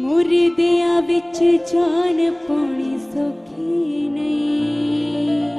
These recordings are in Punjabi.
ਮੁਰਦਿਆਂ ਵਿੱਚ ਜਾਨ ਪਾਉਣੀ ਸੌਖੀ ਨਹੀਂ।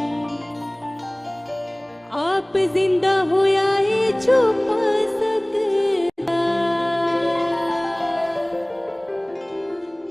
ਆਪ ਜ਼ਿੰਦਾ ਹੋਇਆ ਏ ਜੋ ਪਾ ਸਕਦਾ।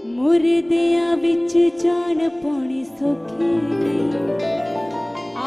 ਮੁਰਦਿਆਂ ਵਿੱਚ ਜਾਨ ਪਾਉਣੀ ਸੌਖੀ ਨਹੀਂ।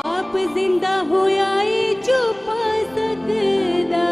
ਆਪ ਜ਼ਿੰਦਾ ਹੋਇਆ ਏ ਜੋ ਪਾ ਸਕਦਾ।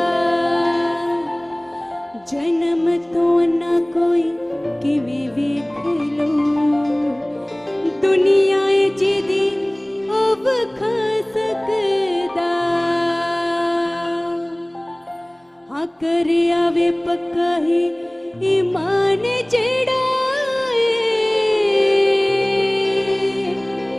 ਜਨਮ ਤੋਂ ਨਾ ਕੋਈ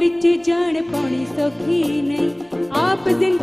ਵਿੱਚ ਜਾਣ ਪਾਉਣੀ ਸੌਖੀ ਨਹੀਂ। ਆਪ ਜ਼ਿੰਦਗੀ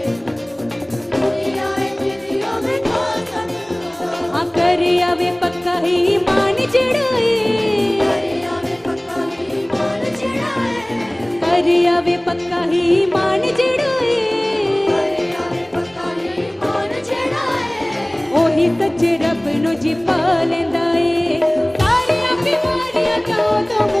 ਹੀ ਸੱਚੇ ਰੱਬ ਨੂੰ ਜੀ ਪਾ ਲੈਂਦਾ ਏ। ਸਾਰੀਆਂ ਬਿਮਾਰੀਆਂ ਤੋਂ ਤੋਂ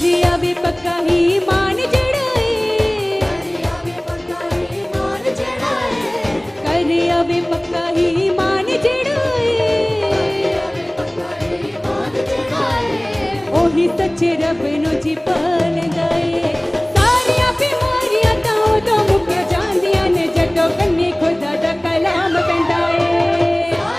ਜਿਆ ਵੀ ਪੱਕਾ ਹੀ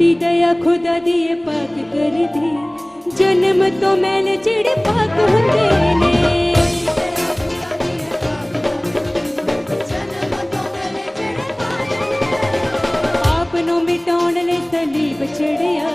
ਦੀ ਦਇਆ ਖੁਦਾ ਦੀ ਇਹ ਪਾਕ ਕਰਦੀ। ਜਨਮ ਤੋਂ ਮੈਨੇ ਜਿਹੜੇ ਪਾਕ ਹੁੰਦੇ ਨੇ। ਆਪ ਨੂੰ ਮਿਟਾਉਣ ਲਈ ਸਲੀਬ ਚੜਿਆ।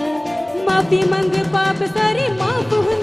ਮਾਫੀ ਮੰਗ ਪਾਪ ਸਾਰੇ ਮਾਫ ਹੋ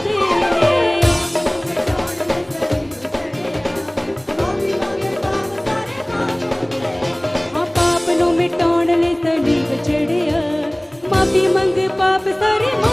ਮੁਕਤੀ ਮੰਗ ਪਾਪ ਸਾਰੇ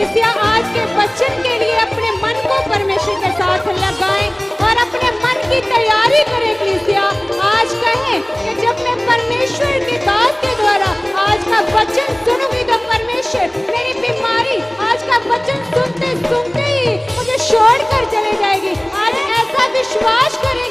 कलीसिया आज के वचन के लिए अपने मन को परमेश्वर के साथ लगाएँ और अपने मन की तैयारी करें, कलीसिया। आज कहें कि जब मैं परमेश्वर की बात के द्वारा आज का वचन सुनूँगी तो परमेश्वर मेरी बीमारी आज का वचन सुनते सुनते ही मुझे छोड़ कर चले जाएगी। आज ऐसा विश्वास करें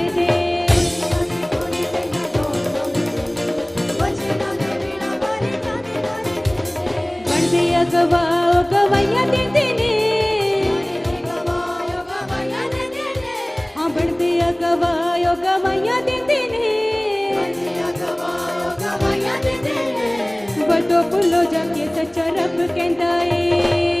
ਜਾ ਕੇ ਸੱਚਾ ਰੱਬ ਕਹਿੰਦਾ ਏ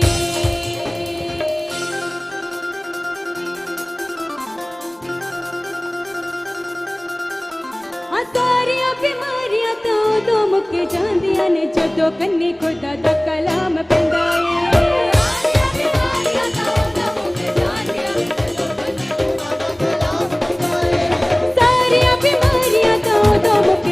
ਆ ਸਾਰੀਆਂ ਬਿਮਾਰੀਆਂ ਤਾਂ ਦੋ ਮੁੱਕੇ ਜਾਂਦੀਆਂ ਨੇ ਜਦੋਂ ਕੰਨੀ ਖੁਦਾ ਦਾ ਕਲਾਮ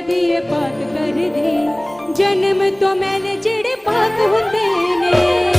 ਦਇਆ ਪਾਕ ਕਰਦੀ। ਜਨਮ ਤੋਂ ਮੈਨੇ ਜਿਹੜੇ ਪਾਕ ਹੁੰਦੇ ਨੇ।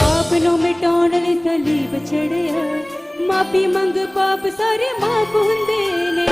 ਪਾਪ ਨੂੰ ਮਿਟਾਉਣ ਲਈ ਸਲੀਬ ਚੜਿਆ। ਮਾਫੀ ਮੰਗ ਪਾਪ ਸਾਰੇ ਮਾਫ ਹੁੰਦੇ ਨੇ।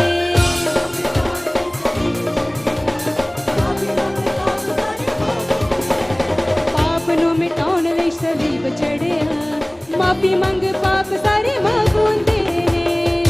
ਮਾਫੀ ਮੰਗ ਪਾਪ ਸਾਰੇ ਮੰਗੋਂਦੇ ਨੇ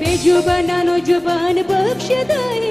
ਬੇਜੁਬਾਨਾਂ ਨੂੰ ਜ਼ੁਬਾਨ ਬਖਸ਼ਦਾ ਹੈ,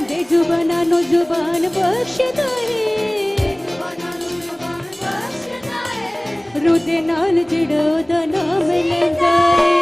ਬੇਜੁਬਾਨਾਂ ਨੂੰ ਜ਼ੁਬਾਨ ਬਖਸ਼ਦਾ ਨਾਲ ਜਿਹੜਾ ਦਾ ਨਾਮ ਲੈਂਦਾ ਹੈ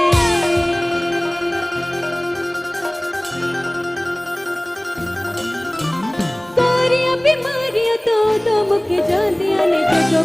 ਦਮਕ ਜਾਂਦੀਆਂ ਨੇ ਜਦੋਂ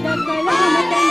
ਦਾ ਕਲਾਮ ਕੰਦਾ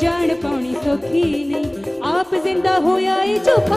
ਜਾਨ ਪਾਉਣੀ ਸੌਖੀ ਨਹੀਂ। ਆਪ ਜ਼ਿੰਦਾ ਹੋਇਆ ਏ ਜੋ ਪਾ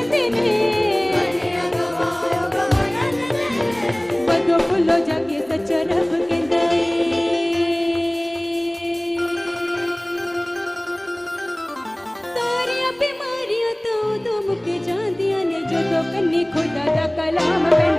cuida de aquel hombre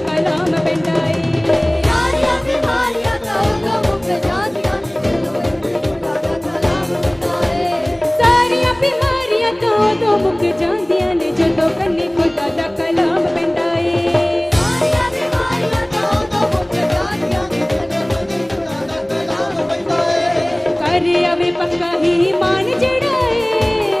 ਹਰ ਆਵੇ ਪੱਕਾ ਹੀ ਮਾਨ ਜਿਹੜਾ ਏ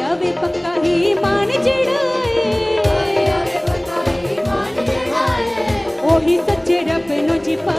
ਆ ਪੱਕਾ ਹੀ ਮਾਨ ਜਿਹੜਾ ਉਹੀ ਸੱਚੇ ਜੀ ਪਾ